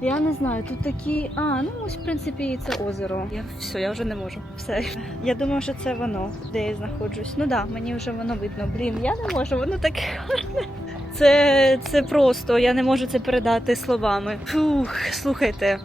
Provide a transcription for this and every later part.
Я не знаю, тут такі. А, ну ось в принципі і це озеро. Я все, я вже не можу. Все. Я думаю, що це воно, де я знаходжусь. Ну да, мені вже воно видно. Блін, я не можу, воно таке гарне. Це, це просто, я не можу це передати словами. Фух, слухайте,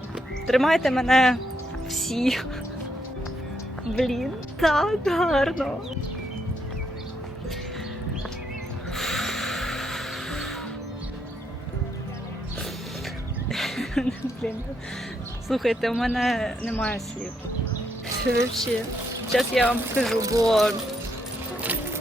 тримайте мене всі. Блін, так гарно. Блін. Слухайте, у мене немає слів. Взагалі. Зараз я вам покажу, бо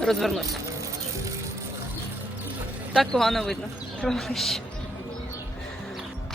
розвернусь. Так погано видно. Треба ближче.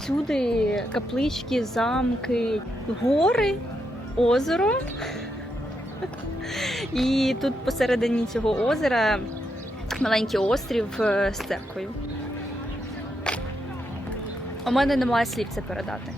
Сюди каплички, замки, гори, озеро. І тут посередині цього озера маленький острів е, з церквою. У мене немає слів це передати.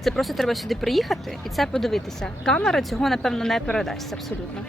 Це просто треба сюди приїхати і це подивитися. Камера цього, напевно, не передасть абсолютно.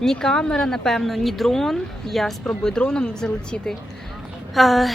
Ні камера, напевно, ні дрон. Я спробую дроном залетіти. Е,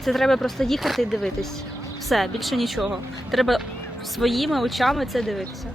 Це треба просто їхати і дивитись. Все, більше нічого. Треба своїми очами це дивитися.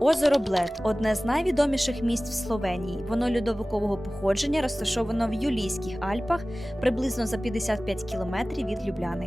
Озеро Блед одне з найвідоміших місць в Словенії. Воно льодовикового походження розташовано в Юлійських Альпах приблизно за 55 кілометрів від Любляни.